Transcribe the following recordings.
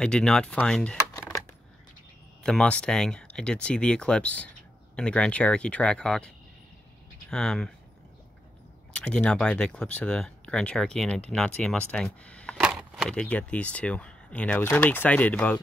I did not find the Mustang. I did see the Eclipse and the Grand Cherokee Trackhawk. Um, I did not buy the Eclipse or the Grand Cherokee, and I did not see a Mustang. I did get these two. And I was really excited about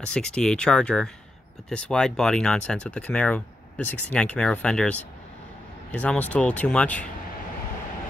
a 68 Charger, but this wide body nonsense with the Camaro, the 69 Camaro fenders, is almost a little too much.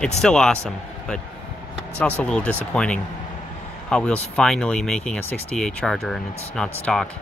It's still awesome, but it's also a little disappointing. Hot Wheels finally making a 68 Charger and it's not stock.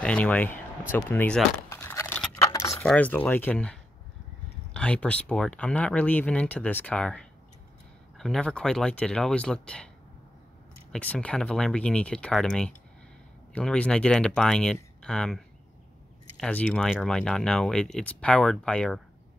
Anyway, let's open these up. As far as the Lykan Hypersport, I'm not really even into this car. I've never quite liked it. It always looked like some kind of a Lamborghini kit car to me. The only reason I did end up buying it, um, as you might or might not know, it, it's powered by a,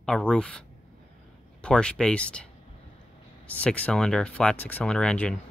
a RUF Porsche-based six-cylinder, flat six-cylinder engine.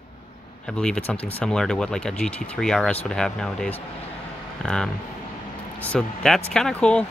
I believe it's something similar to what like a GT3 RS would have nowadays. Um, so that's kind of cool.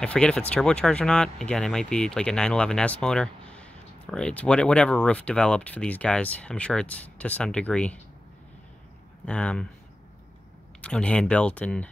I forget if it's turbocharged or not. Again, it might be like a 911S motor. Or it's whatever RUF developed for these guys. I'm sure it's to some degree um, hand built and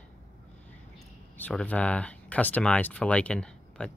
sort of uh, customized for Lykan. But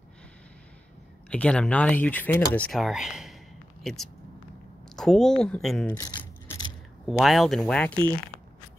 again, I'm not a huge fan of this car. It's cool and wild and wacky,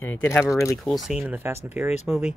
and it did have a really cool scene in the Fast and Furious movie.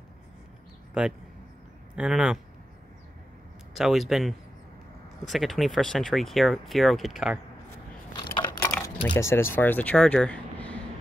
But I don't know. It's always been looks like a 21st century Fiero kid car. Like I said, as far as the Charger,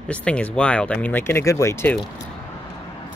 this thing is wild. I mean, like in a good way too.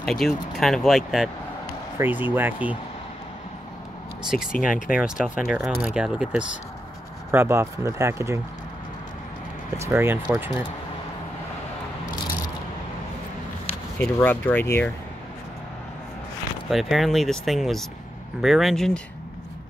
I do kind of like that crazy, wacky 69 Camaro style fender. Oh my god, look at this rub off from the packaging. That's very unfortunate. It rubbed right here. But apparently this thing was rear-engined.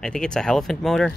I think it's a Elephant motor.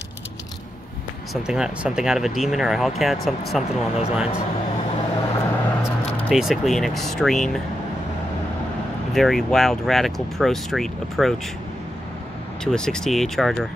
Something something out of a Demon or a Hellcat, some, something along those lines. It's basically an extreme, very wild, radical pro street approach to a 68 Charger.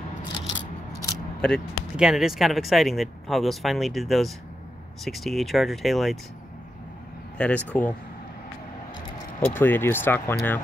But it again, it is kind of exciting that Hot Wheels finally did those 68 Charger taillights. That is cool. Hopefully they do a stock one now.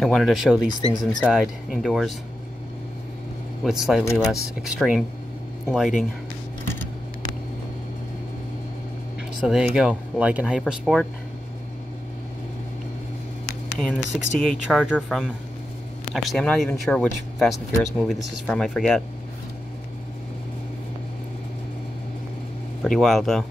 I wanted to show these things inside, indoors, with slightly less extreme lighting. So there you go, Lykan Hypersport. And the 68 Charger from... Actually, I'm not even sure which Fast and Furious movie this is from, I forget. Pretty wild though.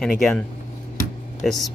And again, this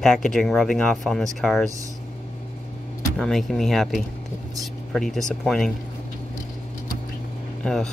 packaging rubbing off on this car is not making me happy. It's pretty disappointing. Ugh.